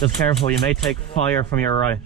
Just careful, you may take fire from your right.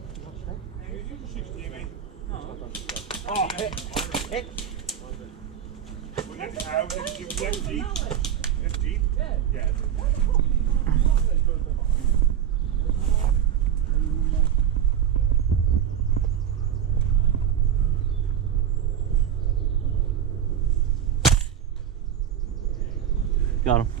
Got him.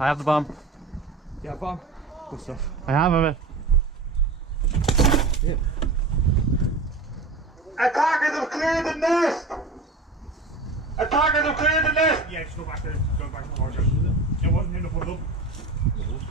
I have the bomb. Yeah, bomb. Good stuff. I have it. Attackers have cleared the nest! Attackers have cleared the nest! Yeah, just go back there. Go back to the Roger. It wasn't him to put it up.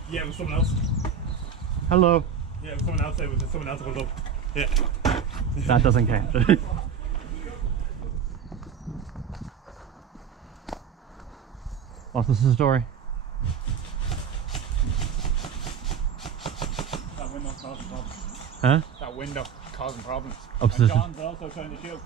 Yeah, it was someone else. Hello. Yeah, it was someone else. It was someone else to put it up. Yeah. That doesn't count. What's this story? That window causing problems. Huh? That window causing problems. Upstairs. And John's also trying to shoot.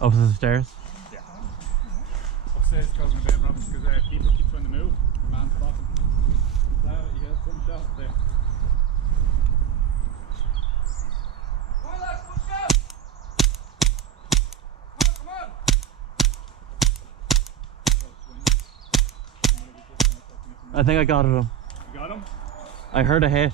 Up the stairs. Yeah. Upstairs causing a bit of problems because uh, people keep trying to move. The man's. So you one shot there. I think I got it. You got him? I heard a hit.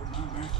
Good man, man.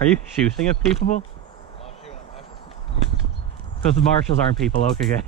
Are you shooting at people? Because the marshals aren't people, okay.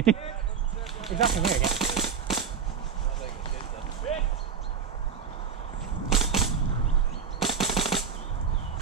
Exactly there, yeah.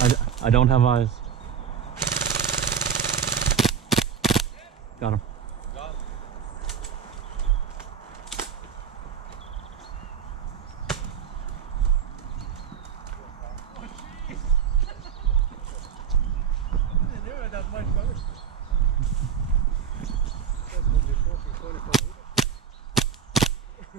I, I don't have eyes. Got him.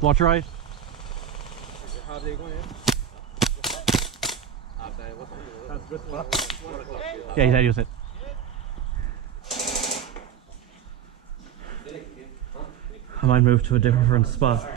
Watch right. Ah, yeah, he's out use it. I might move to a different spot.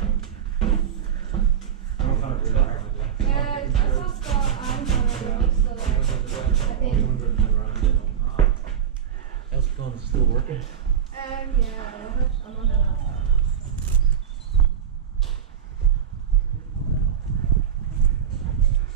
How's it going? Still working?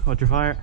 What's your fire?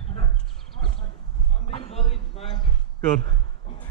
Good.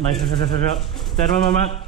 Nice, nice, nice, nice. Third one, Matt.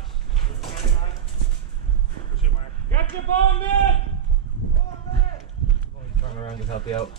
Get your ball, man! Turn around and help you out.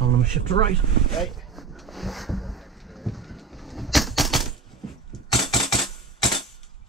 I'll let me shift to right. Right.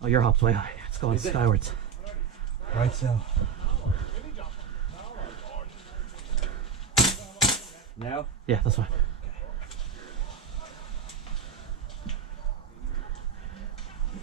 Oh, your hop's way high. It's going skywards. Right, so. Now? Yeah, that's fine.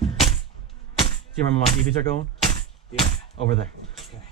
Okay. Do you remember my TVs are going? Yeah. Over there. Okay.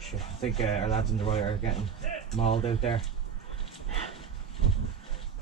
Shit, I think uh, our lads in the right are getting mauled out there.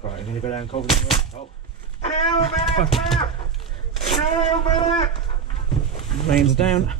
Right, I'm gonna go down and cover them. Oh, Two minutes left. Two minutes. Planes down.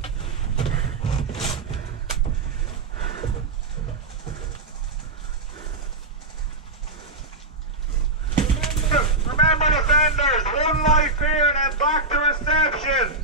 Remember defenders, one life here and then back to reception.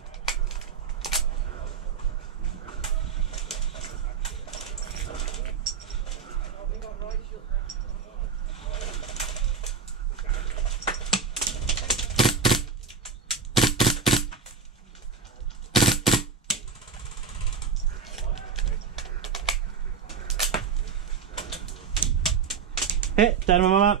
Hit, down my mama.